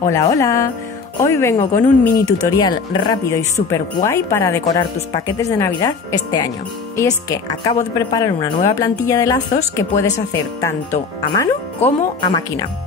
Hola, hola. Hoy vengo con un mini tutorial rápido y súper guay para decorar tus paquetes de Navidad este año. Y es que acabo de preparar una nueva plantilla de lazos que puedes hacer tanto a mano como a máquina.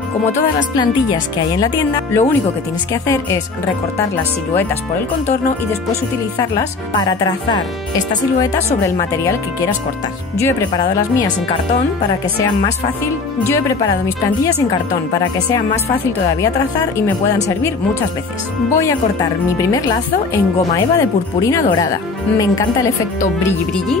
Como todas las plantillas que hay en la tienda, lo único que tienes que hacer es recortar las siluetas por el contorno y después utilizarlas para trazar esta silueta sobre el material que quieras cortar. Yo he preparado las mías en cartón para que sea más fácil. Yo he preparado mis plantillas en cartón para que sea más fácil todavía trazar y me puedan servir muchas veces. Voy a cortar mi primer lazo en goma eva de purpurina dorada. Me encanta el efecto brilli brilli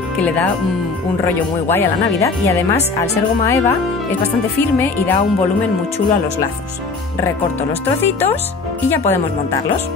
que le da un, un rollo muy guay a la Navidad y además al ser goma eva es bastante firme y da un volumen muy a los lazos. Recorto los trocitos y ya podemos montarlos.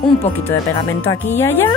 Un poquito de pegamento aquí y allá.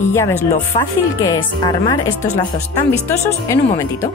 Y ya ves lo fácil que es armar estos lazos tan vistosos en un momentito.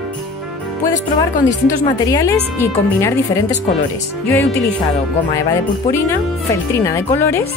Puedes probar con distintos materiales y combinar diferentes colores. Yo he utilizado goma eva de purpurina, feltrina de colores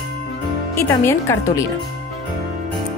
y también cartulina.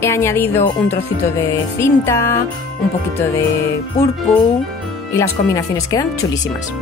He añadido un trocito de cinta, un poquito de purpu y las combinaciones quedan chulísimas.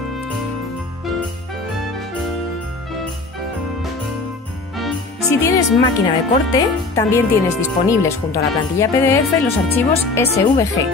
Si tienes máquina de corte, también tienes disponibles junto a la plantilla PDF los archivos SVG.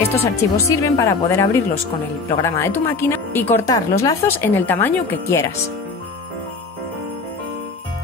Estos archivos sirven para poder abrirlos con el programa de tu máquina y cortar los lazos en el tamaño que quieras.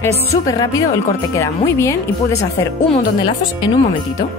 Es súper rápido, el corte queda muy bien y puedes hacer un montón de lazos en un momentito.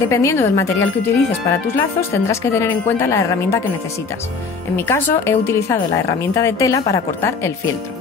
Dependiendo del material que utilices para tus lazos, tendrás que tener en cuenta la herramienta que necesitas. En mi caso, he utilizado la herramienta de tela para cortar el fieltro.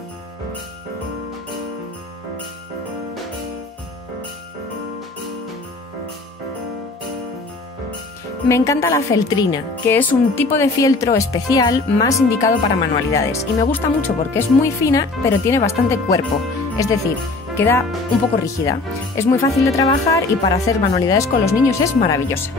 Me encanta la feltrina, que es un tipo de fieltro especial más indicado para manualidades y me gusta mucho porque es muy fina pero tiene bastante cuerpo, es decir, queda un poco rígida. Es muy fácil de trabajar y para hacer manualidades con los niños es maravillosa.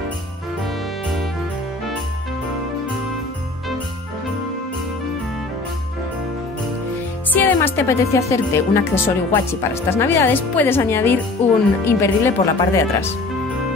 Si además te apetece hacerte un accesorio guachi para estas navidades, puedes añadir un imperdible por la parte de atrás.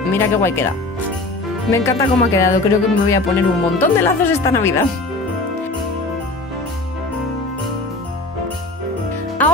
Mira qué guay queda. Me encanta cómo ha quedado, creo que me voy a poner un montón de lazos esta Navidad.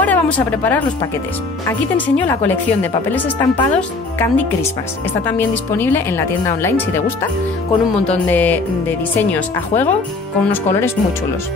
Ahora vamos a preparar los paquetes. Aquí te enseño la colección de papeles estampados Candy Christmas. Está también disponible en la tienda online si te gusta, con un montón de, de diseños a juego, con unos colores muy chulos.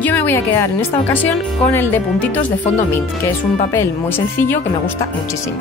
Yo me voy a quedar en esta ocasión con el de puntitos de fondo mint, que es un papel muy sencillo que me gusta muchísimo.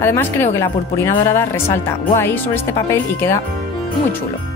Además creo que la purpurina dorada resalta guay sobre este papel y queda muy chulo.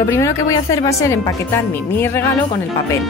Lo primero que voy a hacer va a ser empaquetar mi regalo con el papel.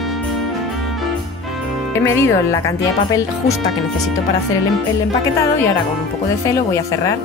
He medido la cantidad de papel justa que necesito para hacer el, el empaquetado y ahora con un poco de celo voy a cerrar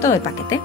todo el paquete.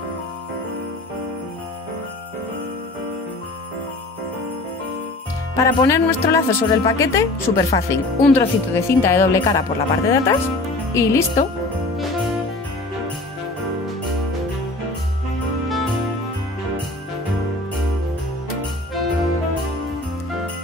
Para poner nuestro lazo sobre el paquete, súper fácil. Un trocito de cinta de doble cara por la parte de atrás y listo.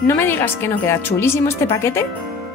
No me digas que no queda chulísimo este paquete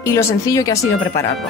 y lo sencillo que ha sido prepararlo.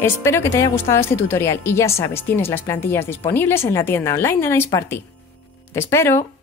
Espero que te haya gustado este tutorial y ya sabes, tienes las plantillas disponibles en la tienda online de Nice Party. ¡Te espero!